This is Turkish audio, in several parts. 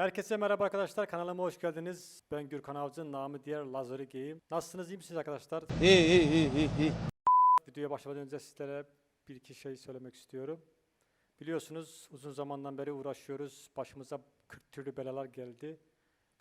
Herkese merhaba arkadaşlar. Kanalıma hoş geldiniz. Ben Gürkan Avcı, namı diğer Lazeri Game. Nasılsınız, iyi misiniz arkadaşlar? İyi iyi iyi iyi iyi. Videoya başlamadan önce sizlere bir iki şey söylemek istiyorum. Biliyorsunuz uzun zamandan beri uğraşıyoruz. Başımıza 40 türlü belalar geldi.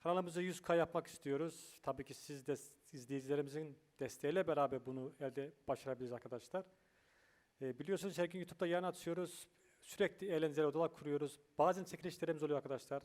Kanalımızı 100K yapmak istiyoruz. Tabii ki siz de izleyicilerimizin desteğiyle beraber bunu elde başarabiliriz arkadaşlar. Ee, biliyorsunuz her gün YouTube'da yayın atıyoruz. Sürekli eğlenceli odalar kuruyoruz. Bazen çekilişlerimiz oluyor arkadaşlar.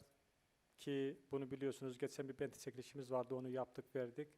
Ki bunu biliyorsunuz. Geçen bir benti çekilişimiz vardı. Onu yaptık, verdik.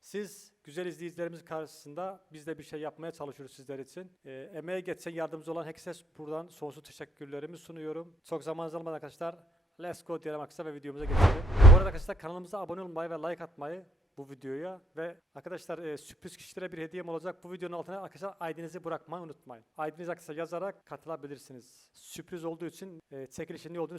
Siz güzel izleyicilerimiz karşısında biz de bir şey yapmaya çalışıyoruz sizler için. Ee, emeğe geçen yardımcı olan herkese buradan sonsuz teşekkürlerimi sunuyorum. Çok zamanınızı almadan arkadaşlar let's go diyelim arkadaşlar ve videomuza geçelim. Bu arada arkadaşlar kanalımıza abone olmayı ve like atmayı bu videoya ve arkadaşlar e, sürpriz kişilere bir hediyem olacak. Bu videonun altına arkadaşlar ID'nizi bırakmayı unutmayın. ID'nizi arkadaşlar yazarak katılabilirsiniz. Sürpriz olduğu için e, çekilişin ne olduğunu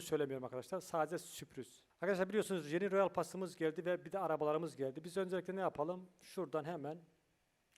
söylemiyorum arkadaşlar. Sadece sürpriz. Arkadaşlar biliyorsunuz yeni Royal Pass'ımız geldi ve bir de arabalarımız geldi. Biz öncelikle ne yapalım? Şuradan hemen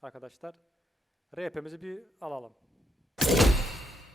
arkadaşlar RP'mizi bir alalım.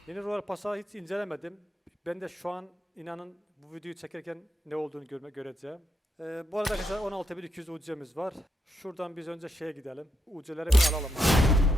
Yeni Royal Pass'ı hiç incelemedim. Ben de şu an inanın bu videoyu çekerken ne olduğunu görme, göreceğim. Ee, bu arada arkadaşlar 16200 UC'miz var. Şuradan biz önce şeye gidelim. UC'leri bir alalım.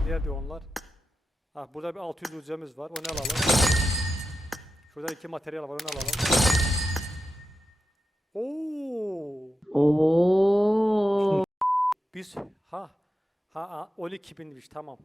Nerede onlar? Ha, burada bir 600 UC'miz var. Onu alalım. Şurada iki materyal var. Onu alalım. Oo! Oo. Biz ha ha, ha 12 binmiş tamam.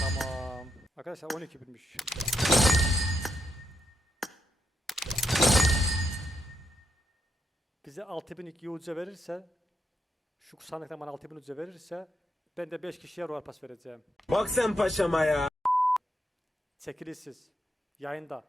Tamam. Arkadaşlar 12 binmiş. Bize 6000 UC verirse şu sandıktan bana 6000 UC verirse ben de 5 kişiye Royal Pass vereceğim. Bak sen paşama ya. Çekilişsiz. Yayında.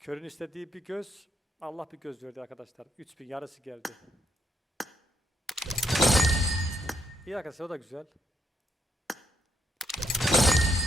Körün istediği bir göz, Allah bir göz verdi arkadaşlar. 3000 yarısı geldi. İyi arkadaşlar o da güzel.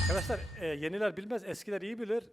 Arkadaşlar e, yeniler bilmez, eskiler iyi bilir.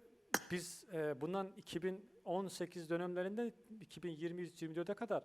Biz e, bundan 2018 dönemlerinde 2023-24'e kadar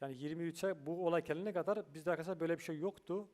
yani 23'e bu olay gelene kadar bizde arkadaşlar böyle bir şey yoktu.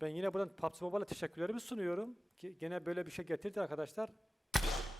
Ben yine buradan PUBG Mobile'a teşekkürlerimi sunuyorum. Ki gene böyle bir şey getirdi arkadaşlar.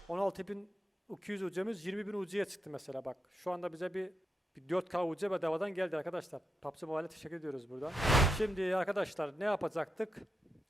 16.200 UC'miz 20.000 UC'ye çıktı mesela bak. Şu anda bize bir, bir 4K UC bedavadan geldi arkadaşlar. PUBG Mobile'a teşekkür ediyoruz buradan. Şimdi arkadaşlar ne yapacaktık?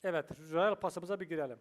Evet Royal Pass'ımıza bir girelim.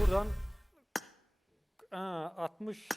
Buradan aa, 60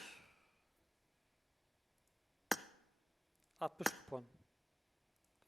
60 kupon.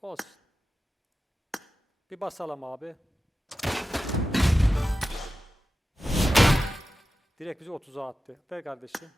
Olsun. Bir basalım abi. Direkt bizi 30'a attı. Ver kardeşim.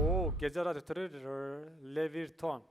Oo, gece radyatörü Levirton.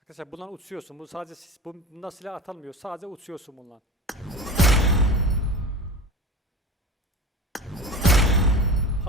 Arkadaşlar bundan uçuyorsun. Bu sadece bundan silah atılmıyor. Sadece uçuyorsun bundan.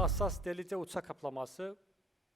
Hassas delice uçak kaplaması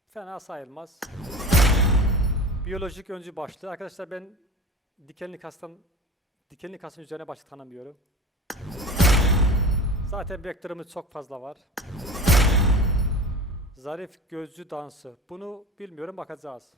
fena sayılmaz. Biyolojik öncü başlığı. Arkadaşlar ben dikenli kastan dikenli kasın üzerine başlık tanımıyorum. Zaten vektörümüz çok fazla var. Zarif gözlü dansı. Bunu bilmiyorum bakacağız.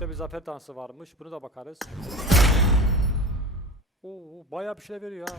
De bir zafer dansı varmış. Bunu da bakarız. Oo, bayağı bir şey veriyor ha.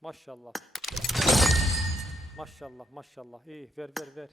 Maşallah. Maşallah maşallah. İyi ver ver ver.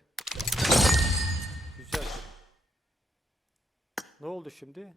Güzel. Ne oldu şimdi?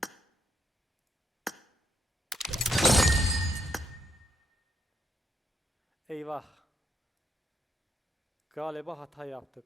Eyvah. Galiba hata yaptık.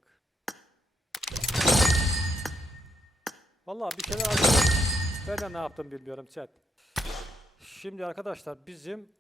Vallahi bir şeyler alıyorum. Ben de ne yaptım bilmiyorum chat. Şimdi arkadaşlar bizim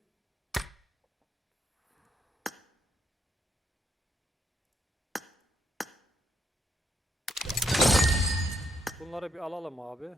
Bunları bir alalım abi.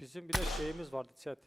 Bizim bir de şeyimiz vardı chat.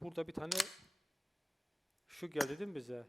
Burada bir tane şu geldi değil mi bize?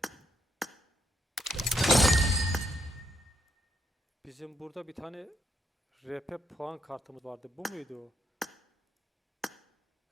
Bizim burada bir tane RP puan kartımız vardı. Bu muydu o?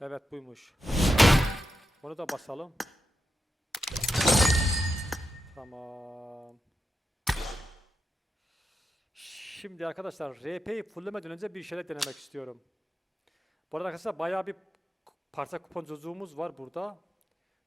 Evet buymuş. Onu da basalım. Tamam. Şimdi arkadaşlar RP'yi fullemeden önce bir şeyler denemek istiyorum. Bu arada arkadaşlar bayağı bir parça kuponcuğumuz var burada.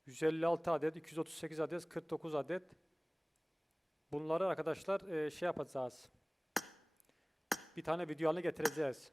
156 adet, 238 adet, 49 adet. Bunları arkadaşlar e, şey yapacağız. Bir tane video haline getireceğiz.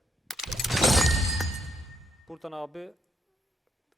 Buradan abi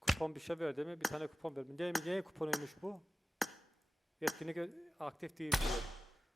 kupon bir şey verdi mi? Bir tane kupon verdim. Ne, neye kuponuymuş bu? Yetkinlik ö- aktif değil diyor.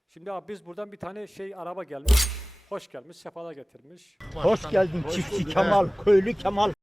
Şimdi abi biz buradan bir tane şey araba gelmiş. Hoş gelmiş, sefalar getirmiş. Hoş geldin çiftçi Kemal, köylü Kemal.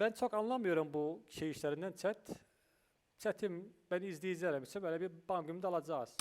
Ben çok anlamıyorum bu şey işlerinden chat. Chatim beni izleyicilerim ise böyle bir bangımda alacağız.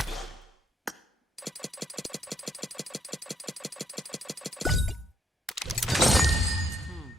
Hmm.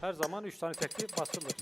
Her zaman 3 tane tekli basılır.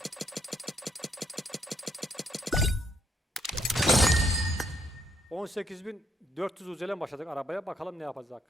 ...18.400 uzelen başladık arabaya. Bakalım ne yapacak.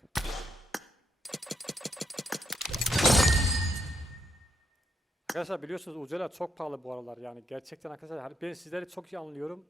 Arkadaşlar biliyorsunuz Ucela çok pahalı bu aralar yani gerçekten arkadaşlar hani ben sizleri çok iyi anlıyorum.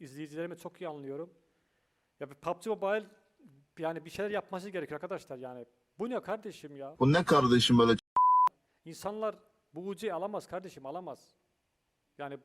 İzleyicilerimi çok iyi anlıyorum. Ya PUBG Mobile yani bir şeyler yapması gerekiyor arkadaşlar yani. Bu ne kardeşim ya? Bu ne kardeşim böyle İnsanlar bu UC'yi alamaz kardeşim alamaz. Yani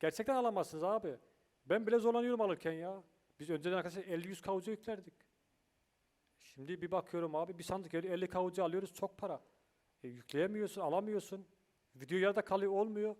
gerçekten alamazsınız abi. Ben bile zorlanıyorum alırken ya. Biz önceden arkadaşlar 50-100 kavucu yüklerdik. Şimdi bir bakıyorum abi bir sandık 50 kavucu alıyoruz çok para. E, yükleyemiyorsun, alamıyorsun. Video yarıda kalıyor, olmuyor.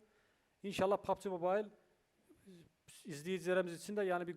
İnşallah PUBG Mobile izleyicilerimiz için de yani bir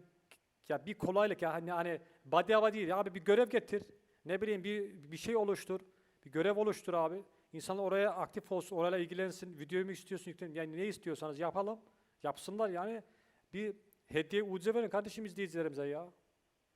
ya bir kolaylık ya hani hani bedava değil ya abi bir görev getir. Ne bileyim bir bir şey oluştur. Bir görev oluştur abi. İnsanlar oraya aktif olsun, orayla ilgilensin. Videoyu mu istiyorsun yüklen. Yani ne istiyorsanız yapalım. Yapsınlar yani. Bir hediye ucuza verin kardeşim izleyicilerimize ya.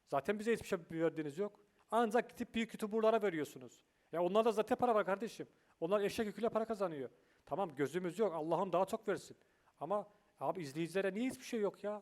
Zaten bize hiçbir şey verdiğiniz yok. Ancak gidip büyük youtuberlara veriyorsunuz. Ya onlar da zaten para var kardeşim. Onlar eşek yüküyle para kazanıyor. Tamam gözümüz yok. Allah'ım daha çok versin. Ama abi izleyicilere niye hiçbir şey yok ya?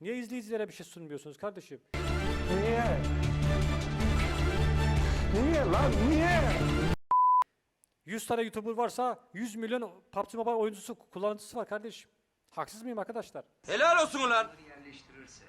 Niye izleyicilere bir şey sunmuyorsunuz kardeşim? Niye? Niye lan niye? 100 tane YouTuber varsa 100 milyon PUBG Mobile oyuncusu, kullanıcısı var kardeşim. Haksız mıyım arkadaşlar? Helal olsun ulan.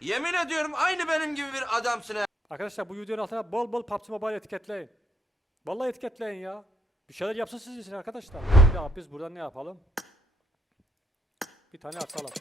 Yemin ediyorum aynı benim gibi bir adamsın ha. Arkadaşlar bu videonun altına bol bol PUBG Mobile etiketleyin. Vallahi etiketleyin ya. Bir şeyler yapsın sizin için arkadaşlar. Ya biz buradan ne yapalım? Bir tane açalım.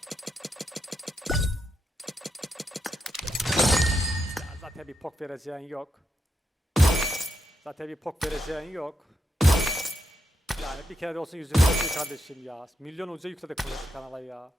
Ya zaten bir pok vereceğin yok. Zaten bir pok vereceğin yok. Bir kere olsun yüzünü bakıyor kardeşim ya. Milyon uca yükledik bu kanala ya.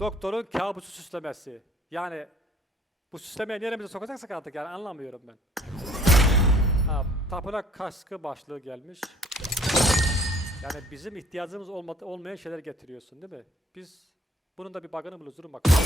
Doktorun kabusu süslemesi. Yani bu süslemeyi neremize sokacaksak artık yani anlamıyorum ben. Ha, tapınak kaskı başlığı gelmiş. Yani bizim ihtiyacımız olmadı, olmayan şeyler getiriyorsun değil mi? Biz bunun da bir bug'ını buluruz. Durun bakalım.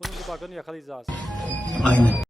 Bunun bir bug'ını yakalayacağız. Aynen.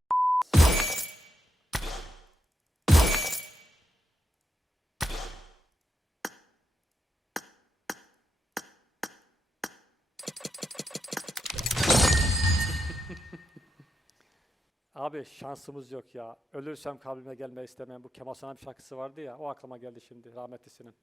Abi şansımız yok ya. Ölürsem kabrime gelmeyi istemem. Bu Kemal Sunal şarkısı vardı ya. O aklıma geldi şimdi rahmetlisinin.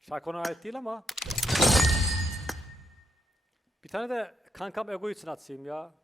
Şarkı ona ait değil ama. Bir tane de kankam Egoist'in atayım ya.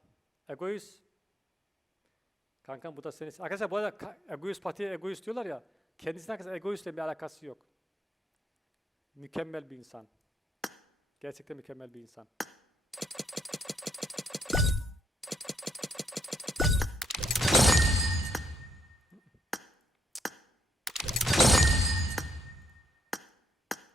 Egoist. Kankam bu da senin. Arkadaşlar bu arada Egoist Pati'ye Egoist diyorlar ya. Kendisine arkadaşlar Egoist'le bir alakası yok. Mükemmel bir insan. Gerçekten mükemmel bir insan.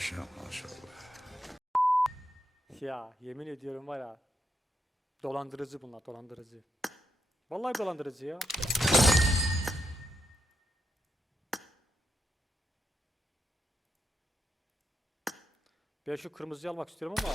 Akşam maşallah. Ya yemin ediyorum var ya. Dolandırıcı bunlar dolandırıcı. Vallahi dolandırıcı ya. Ben şu kırmızıyı almak istiyorum ama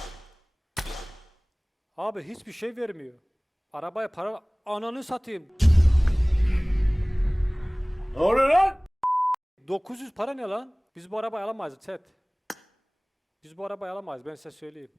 Abi hiçbir şey vermiyor. Arabaya para ananı satayım. Ne oluyor lan? 900 para ne lan? Biz bu arabayı alamayız chat. Biz bu arabayı alamayız ben size söyleyeyim.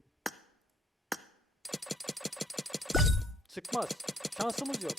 Çıkmaz. Şansımız yok.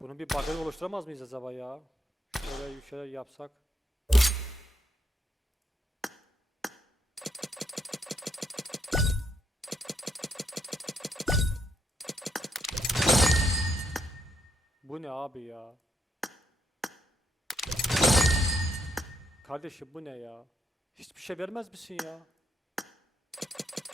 Bunun bir bug'ını oluşturamaz mıyız acaba ya? Şöyle bir şeyler yapsak. Bu ne abi ya? Kardeşim bu ne ya? Hiçbir şey vermez misin ya?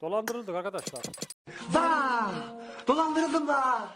Dolandırıldık arkadaşlar. Dolandırıldım da.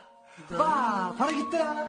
Vaa para gitti ya.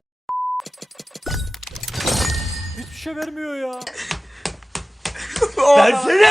Hiçbir şey vermiyor ya. Versene.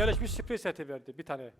Gelişmiş sprey seti verdi bir tane.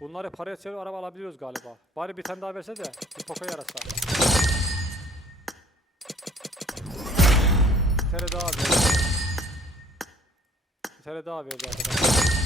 Bunları paraya çevir araba alabiliyoruz galiba. Bari bir tane daha verse de bir poka yarasa. Bir tane daha verdi. Bir tane daha verdi arkadaşlar.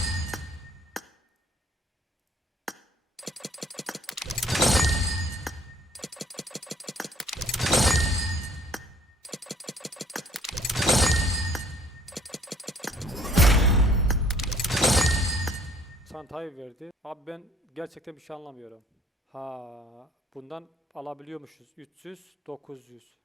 Çantayı verdi. Abi ben gerçekten bir şey anlamıyorum. Ha, bundan alabiliyormuşuz. 300, 900.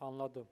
Anladım.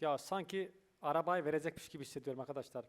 Ya sanki arabayı verecekmiş gibi hissediyorum arkadaşlar.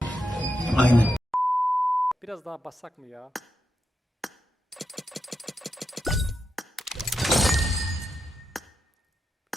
Aynen. Biraz daha bassak mı ya?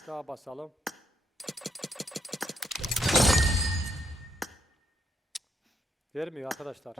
Daha basalım. Vermiyor arkadaşlar.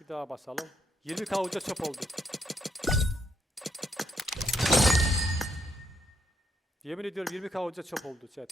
Bir daha basalım. 20 kavuca çöp oldu. Yemin ediyorum 20 kavuca çöp oldu chat.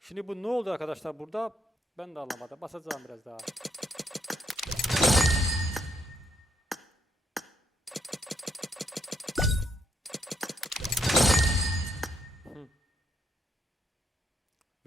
Şimdi bu ne oldu arkadaşlar burada? Ben de anlamadım. Basacağım biraz daha.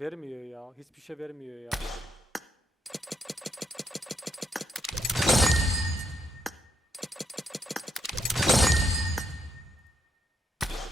Vermiyor ya. Hiçbir şey vermiyor ya.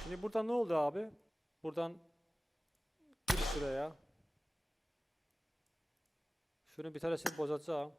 Şimdi burada ne oldu abi? Buradan bir şuraya. Şunu bir tanesini bozacağım.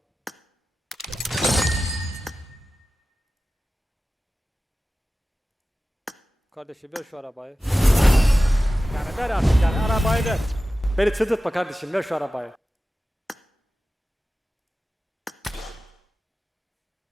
Kardeşim ver şu arabayı. Yani ver artık yani arabayı ver. Beni çıldırtma kardeşim ver şu arabayı.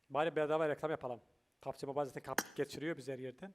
Bari bedava reklam yapalım. PUBG Mobile zaten kap geçiriyor biz her yerden.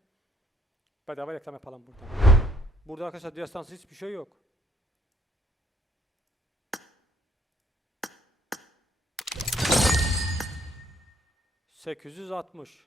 Bedava reklam yapalım burada. Burada arkadaşlar destansı hiçbir şey yok. ...860.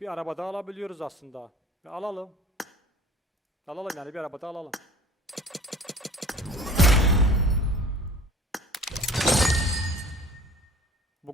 Bir araba daha alabiliyoruz aslında. Ve alalım. Alalım yani bir araba daha alalım.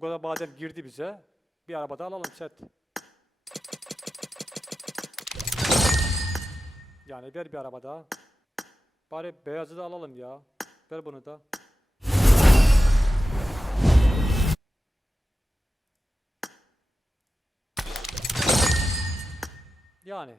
Kadar madem girdi bize... ...bir araba daha alalım chat. Yani ver bir araba daha. Bari beyazı da alalım ya. Ver bunu da. Yani.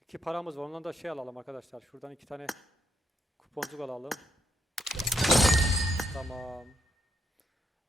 iki paramız var. Ondan da şey alalım arkadaşlar. Şuradan iki tane kuponcuk alalım. Tamam.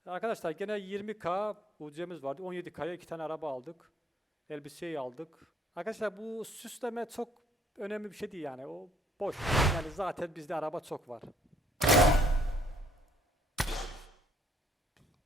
Arkadaşlar gene 20k UC'miz vardı. 17k'ya iki tane araba aldık. Elbiseyi aldık. Arkadaşlar bu süsleme çok önemli bir şey değil yani. O boş. Yani zaten bizde araba çok var.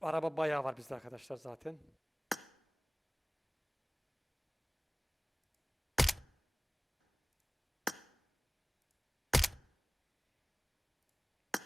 Araba bayağı var bizde arkadaşlar zaten.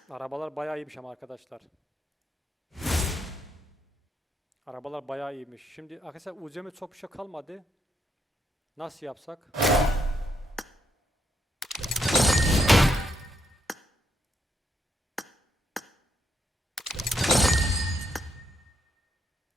Arabalar bayağı iyiymiş ama arkadaşlar. Arabalar bayağı iyiymiş. Şimdi arkadaşlar UC'me çok bir şey kalmadı. Nasıl yapsak?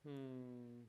Hmm.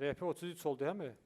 RP 33 oldu değil mi?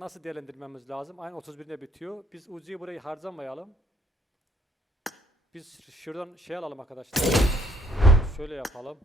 Nasıl değerlendirmemiz lazım? Aynı 31'inde bitiyor. Biz Uzi'yi burayı harcamayalım. Biz şuradan şey alalım arkadaşlar. Şöyle yapalım.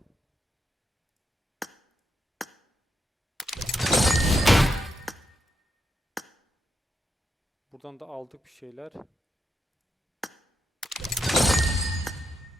Buradan da aldık bir şeyler.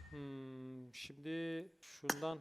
Hmm, şimdi şundan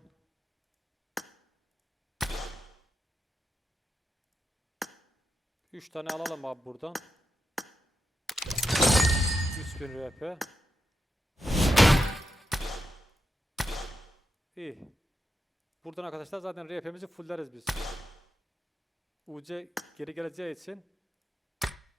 Üç tane alalım abi buradan. 3000 RP. İyi. Buradan arkadaşlar zaten RP'mizi fulleriz biz. UC geri geleceği için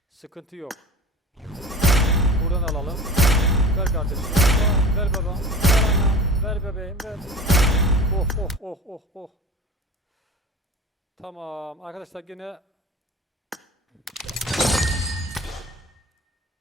sıkıntı yok. Buradan alalım. Ver kardeşim. Ver babam. Ver anam. Ver bebeğim. Ver. Oh oh oh oh oh. Tamam. Arkadaşlar yine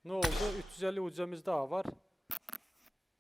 ne oldu? 350 ucumuz daha var.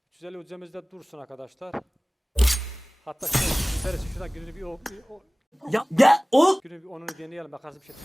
350 ucumuz da dursun arkadaşlar. Hatta şöyle gider şuradan gününü bir o, bir o Ya ya o günü bir onunu deneyelim bakarsın bir şey.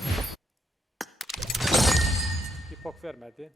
Hipok vermedi.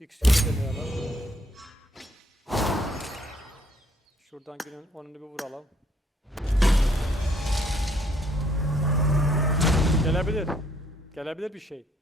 X deneyelim. Şuradan günün onunu bir vuralım. Gelebilir. Gelebilir bir şey.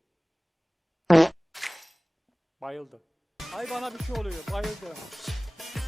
Bayıldı. Ay bana bir şey oluyor. Bayıldı.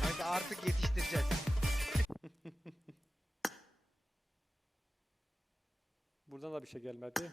Kanka artık yetiştireceğiz. Buradan da bir şey gelmedi.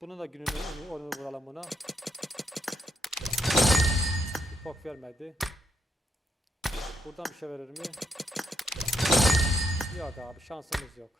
Bunun da gününü onu, vuralım buna. Hipok vermedi. Buradan bir şey verir mi? Yok abi şansımız yok.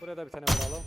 Buraya da bir tane vuralım.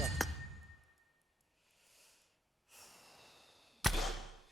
Yok.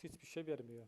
Hiçbir şey vermiyor.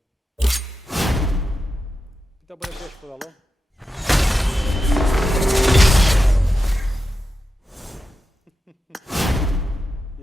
Bir de buraya 5 vuralım.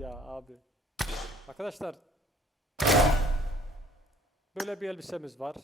Ya abi. Arkadaşlar böyle bir elbisemiz var.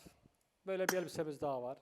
Böyle bir elbisemiz daha var.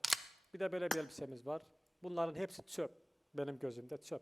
Bir de böyle bir elbisemiz var. Bunların hepsi çöp. Benim gözümde çöp.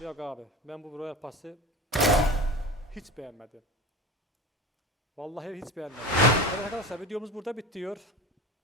Yok abi ben bu Royal Pass'ı hiç beğenmedim. Vallahi hiç beğenmedim. Evet arkadaşlar videomuz burada bitiyor.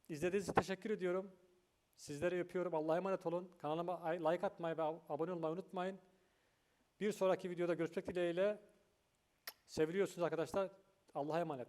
İzlediğiniz için teşekkür ediyorum. Sizleri öpüyorum. Allah'a emanet olun. Kanalıma like atmayı ve ab- abone olmayı unutmayın. Bir sonraki videoda görüşmek dileğiyle. Seviliyorsunuz arkadaşlar. Allah'a emanet.